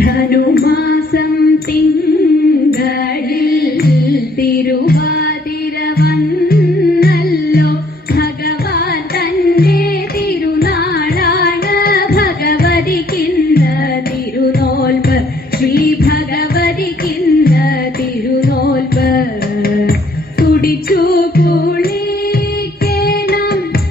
ധനുമാസം തിങ്കളിൽ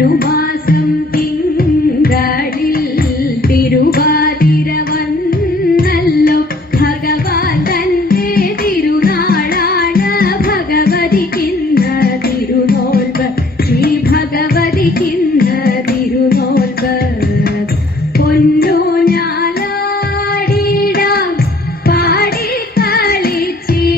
ധനുമാസം തിങ്കളിൽ തിരുവാതിര വന്നല്ലോ ഭഗവാൻ തന്റെ തിരുനാളാണ് ഭഗവതി